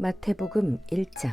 마태복음 1장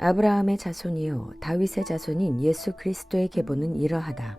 아브라함의 자손이요 다윗의 자손인 예수 그리스도의 계보는 이러하다.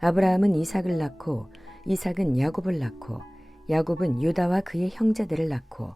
아브라함은 이삭을 낳고 이삭은 야곱을 낳고 야곱은 유다와 그의 형제들을 낳고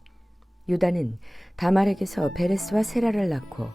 유다는 다말에게서 베레스와 세라를 낳고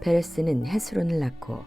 베레스는 헤스론을 낳고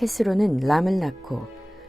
헤스론은 람을 낳고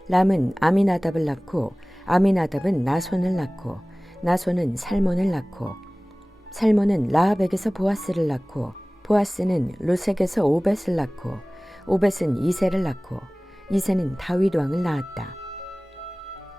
람은 아미나답을 낳고 아미나답은 나손을 낳고 나손은 살몬을 낳고 살몬은 라합에게서 보아스를 낳고 보아스는 루색에서 오벳을 낳고 오벳은 이세를 낳고 이세는 다윗 왕을 낳았다.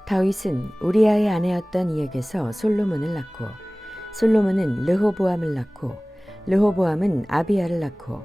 다윗은 우리아의 아내였던 이에게서 솔로몬을 낳고 솔로몬은 르호보암을 낳고 르호보암은 아비야를 낳고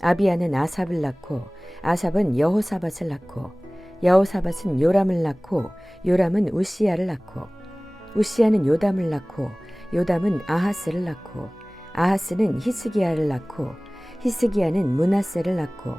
아비야는 아삽을 낳고 아삽은 여호사밧을 낳고 여호사밧은 요람을 낳고 요람은 우시야를 낳고 우시야는 요담을 낳고 요담은 아하스를 낳고 아하스는 히스기야를 낳고 히스기야는 문하세를 낳고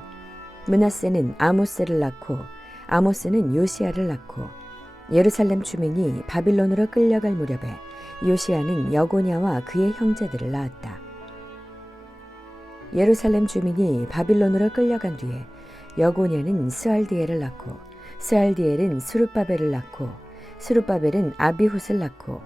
문하세는 아모스를 낳고 아모스는 요시야를 낳고 예루살렘 주민이 바빌론으로 끌려갈 무렵에 요시야는 여고냐와 그의 형제들을 낳았다. 예루살렘 주민이 바빌론으로 끌려간 뒤에 여고냐는 스알디엘을 낳고 스알디엘은 수르바벨을 낳고 수르바벨은 아비훗을 낳고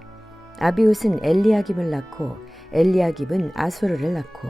아비훗은 엘리야김을 낳고 엘리야김은 아소르를 낳고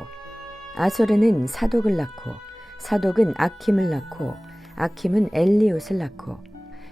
아소르는 사독을 낳고 사독은 아킴을 낳고 아킴은 엘리옷을 낳고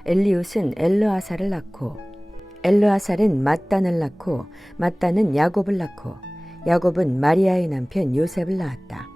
엘리옷은 엘르아사를 낳고 엘르아살은 맞단을 낳고 맞단은 야곱을 낳고 야곱은 마리아의 남편 요셉을 낳았다.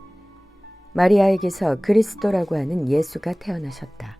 마리아에게서 그리스도라고 하는 예수가 태어나셨다.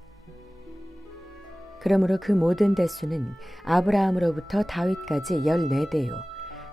그러므로 그 모든 대수는 아브라함으로부터 다윗까지 14대요.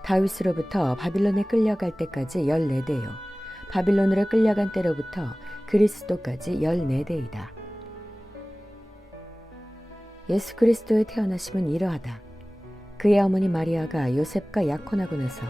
다윗으로부터 바빌론에 끌려갈 때까지 14대요. 바빌론으로 끌려간 때로부터 그리스도까지 14대이다. 예수 그리스도의 태어나심은 이러하다. 그의 어머니 마리아가 요셉과 약혼하고 나서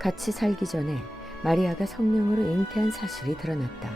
같이 살기 전에 마리아가 성령으로 잉태한 사실이 드러났다.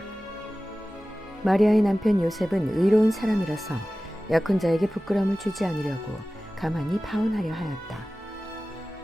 마리아의 남편 요셉은 의로운 사람이라서 약혼 자에게 부끄러움을 주지 않으려고 가만히 파혼하려 하였다.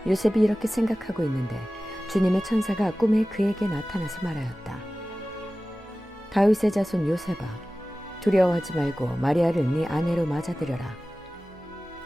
요셉이 이렇게 생각하고 있는데 주님의 천사가 꿈에 그에게 나타나서 말하였다. 다윗의 자손 요셉아, 두려워하지 말고 마리아를 네 아내로 맞아들여라.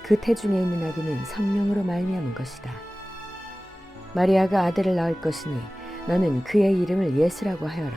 그 태중에 있는 아기는 성령으로 말미암은 것이다. 마리아가 아들을 낳을 것이니 너는 그의 이름을 예수라고 하여라.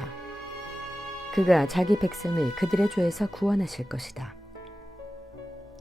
그가 자기 백성을 그들의 죄에서 구원하실 것이다.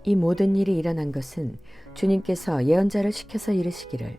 이 모든 일이 일어난 것은 주님께서 예언자를 시켜서 이르시기를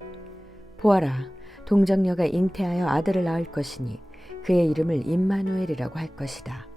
보아라 동정녀가 잉태하여 아들을 낳을 것이니 그의 이름을 임마누엘이라고 할 것이다.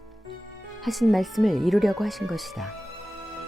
하신 말씀을 이루려고 하신 것이다.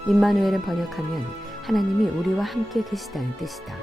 임마누엘은 번역하면 하나님이 우리와 함께 계시다는 뜻이다.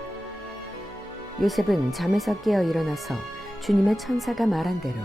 요셉은 잠에서 깨어 일어나서 주님의 천사가 말한 대로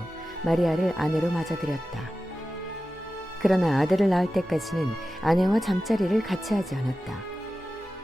마리아를 아내로 맞아들였다. 그러나 아들을 낳을 때까지는 아내와 잠자리를 같이 하지 않았다.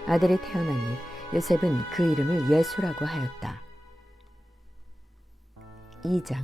아들이 태어나니 요셉은 그 이름을 예수라고 하였다. 2장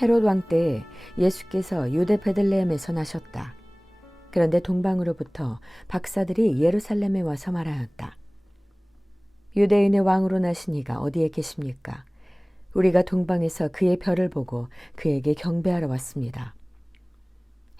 헤롯 왕 때에 예수께서 유대 베들레헴에서 나셨다. 그런데 동방으로부터 박사들이 예루살렘에 와서 말하였다. 유대인의 왕으로 나신 이가 어디에 계십니까? 우리가 동방에서 그의 별을 보고 그에게 경배하러 왔습니다.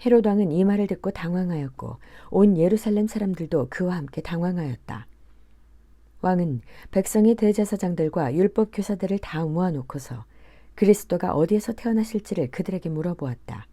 헤롯 왕은 이 말을 듣고 당황하였고 온 예루살렘 사람들도 그와 함께 당황하였다. 왕은 백성의 대제사장들과 율법 교사들을 다 모아놓고서 그리스도가 어디에서 태어나실지를 그들에게 물어보았다.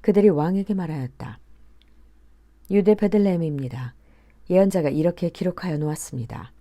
그들이 왕에게 말하였다. 유대 베들레헴입니다. 예언자가 이렇게 기록하여 놓았습니다.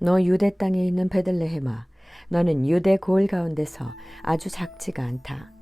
너 유대 땅에 있는 베들레헴아, 너는 유대 고을 가운데서 아주 작지가 않다.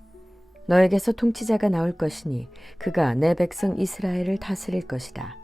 너에게서 통치자가 나올 것이니 그가 내 백성 이스라엘을 다스릴 것이다.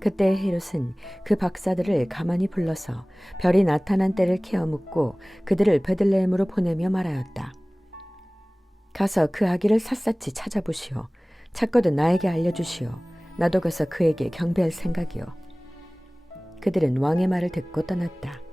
그때 헤롯은 그 박사들을 가만히 불러서 별이 나타난 때를 캐어 묻고 그들을 베들레헴으로 보내며 말하였다. 가서 그 아기를 샅샅이 찾아보시오. 찾거든 나에게 알려주시오. 나도 가서 그에게 경배할 생각이오. 그들은 왕의 말을 듣고 떠났다.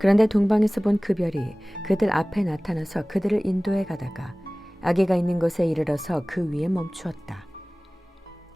그런데 동방에서 본 그 별이 그들 앞에 나타나서 그들을 인도해 가다가 아기가 있는 곳에 이르러서 그 위에 멈추었다.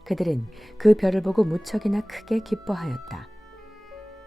그들은 그 별을 보고 무척이나 크게 기뻐하였다.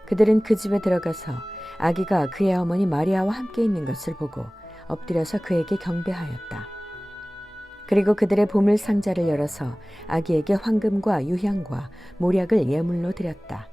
그들은 그 집에 들어가서 아기가 그의 어머니 마리아와 함께 있는 것을 보고 엎드려서 그에게 경배하였다. 그리고 그들의 보물 상자를 열어서 아기에게 황금과 유향과 모략을 예물로 드렸다.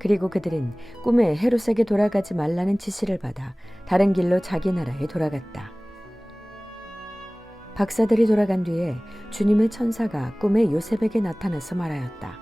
그리고 그들은 꿈에 헤롯에게 돌아가지 말라는 지시를 받아 다른 길로 자기 나라에 돌아갔다. 박사들이 돌아간 뒤에 주님의 천사가 꿈에 요셉에게 나타나서 말하였다.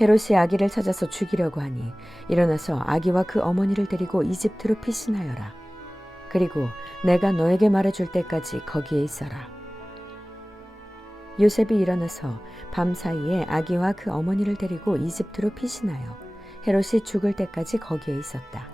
헤롯이 아기를 찾아서 죽이려고 하니 일어나서 아기와 그 어머니를 데리고 이집트로 피신하여라. 그리고 내가 너에게 말해줄 때까지 거기에 있어라. 요셉이 일어나서 밤 사이에 아기와 그 어머니를 데리고 이집트로 피신하여 헤롯이 죽을 때까지 거기에 있었다.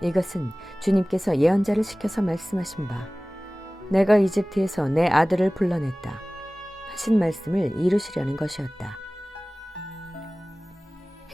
이것은 주님께서 예언자를 시켜서 말씀하신 바 내가 이집트에서 내 아들을 불러냈다 하신 말씀을 이루시려는 것이었다.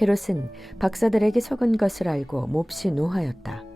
헤롯은 박사들에게 속은 것을 알고 몹시 노하였다.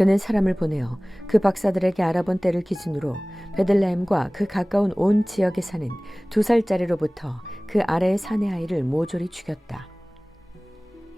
그는 사람을 보내어 그 박사들에게 알아본 때를 기준으로 베들레헴과 그 가까운 온 지역에 사는 두 살짜리로부터 그 아래의 사내 아이를 모조리 죽였다.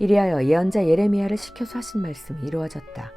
이리하여 예언자 예레미야를 시켜서 하신 말씀이 이루어졌다.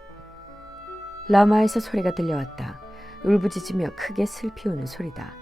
라마에서 소리가 들려왔다. 울부짖으며 크게 슬피 우는 소리다.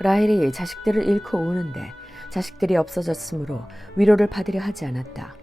라헬이 자식들을 잃고 우는데 자식들이 없어졌으므로 위로를 받으려 하지 않았다.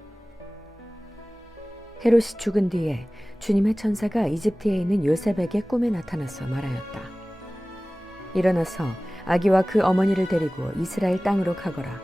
헤롯이 죽은 뒤에 주님의 천사가 이집트에 있는 요셉에게 꿈에 나타나서 말하였다. 일어나서 아기와 그 어머니를 데리고 이스라엘 땅으로 가거라.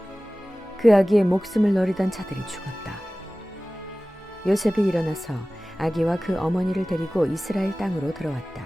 그 아기의 목숨을 노리던 자들이 죽었다. 요셉이 일어나서 아기와 그 어머니를 데리고 이스라엘 땅으로 들어왔다.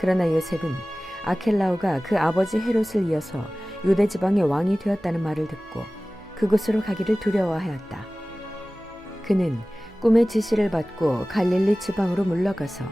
그러나 요셉은 아켈라오가 그 아버지 헤롯을 이어서 유대 지방의 왕이 되었다는 말을 듣고 그곳으로 가기를 두려워하였다. 그는 꿈의 지시를 받고 갈릴리 지방으로 물러가서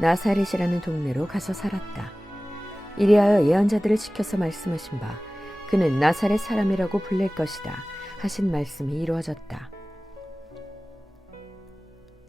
나사렛이라는 동네로 가서 살았다. 이리하여 예언자들을 시켜서 말씀하신 바 그는 나사렛 사람이라고 불릴 것이다 하신 말씀이 이루어졌다.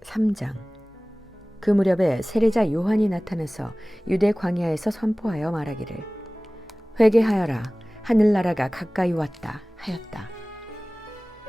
3장 그 무렵에 세례자 요한이 나타나서 유대 광야에서 선포하여 말하기를 회개하여라 하늘나라가 가까이 왔다 하였다.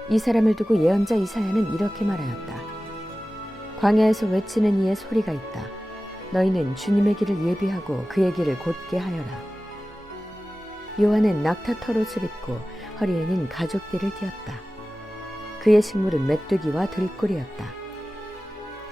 이 사람을 두고 예언자 이사야는 이렇게 말하였다. 광야에서 외치는 이의 소리가 있다. 너희는 주님의 길을 예비하고 그의 길을 곧게 하여라. 요한은 낙타 털옷을 입고 허리에는 가죽띠를 띄었다. 그의 식물은 메뚜기와 들꿀이었다.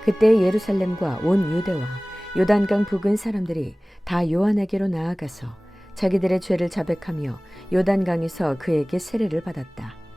그때 예루살렘과 온 유대와 요단강 부근 사람들이 다 요한에게로 나아가서 자기들의 죄를 자백하며 요단강에서 그에게 세례를 받았다.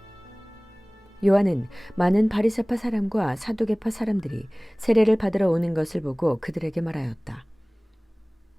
요한은 많은 바리새파 사람과 사두개파 사람들이 세례를 받으러 오는 것을 보고 그들에게 말하였다.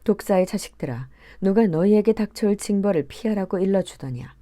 독사의 자식들아, 누가 너희에게 닥쳐올 징벌을 피하라고 일러주더냐?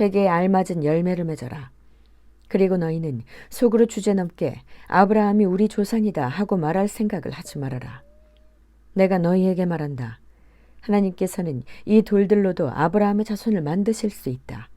회개에 알맞은 열매를 맺어라. 그리고 너희는 속으로 주제넘게 아브라함이 우리 조상이다 하고 말할 생각을 하지 말아라. 내가 너희에게 말한다. 하나님께서는 이 돌들로도 아브라함의 자손을 만드실 수 있다.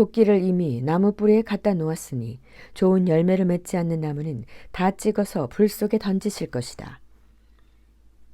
도끼를 이미 나무 뿌리에 갖다 놓았으니 좋은 열매를 맺지 않는 나무는 다 찍어서 불 속에 던지실 것이다.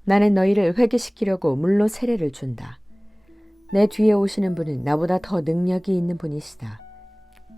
나는 너희를 회개시키려고 물로 세례를 준다. 내 뒤에 오시는 분은 나보다 더 능력이 있는 분이시다.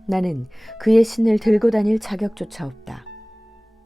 나는 그의 신을 들고 다닐 자격조차 없다.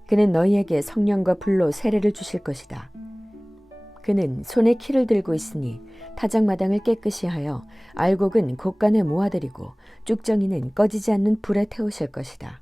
그는 너희에게 성령과 불로 세례를 주실 것이다. 그는 손에 키를 들고 있으니 타작마당을 깨끗이 하여 알곡은 곳간에 모아들이고 쭉정이는 꺼지지 않는 불에 태우실 것이다.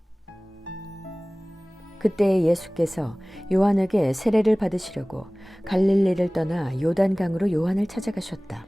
그때 예수께서 요한에게 세례를 받으시려고 갈릴리를 떠나 요단강으로 요한을 찾아가셨다.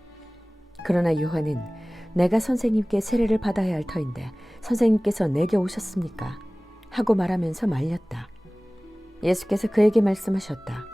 그러나 요한은 내가 선생님께 세례를 받아야 할 터인데 선생님께서 내게 오셨습니까? 하고 말하면서 말렸다. 예수께서 그에게 말씀하셨다.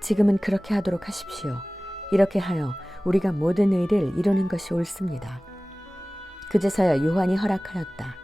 지금은 그렇게 하도록 하십시오. 이렇게 하여 우리가 모든 의를 이루는 것이 옳습니다. 그제서야 요한이 허락하였다.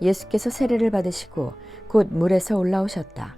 예수께서 세례를 받으시고 곧 물에서 올라오셨다.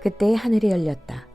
그때 하늘이 열렸다.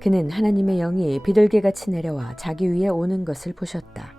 그는 하나님의 영이 비둘기같이 내려와 자기 위에 오는 것을 보셨다.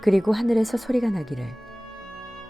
그리고 하늘에서 소리가 나기를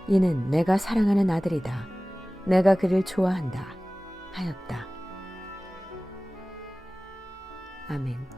이는 내가 사랑하는 아들이다. 내가 그를 좋아한다. 하였다. 아멘.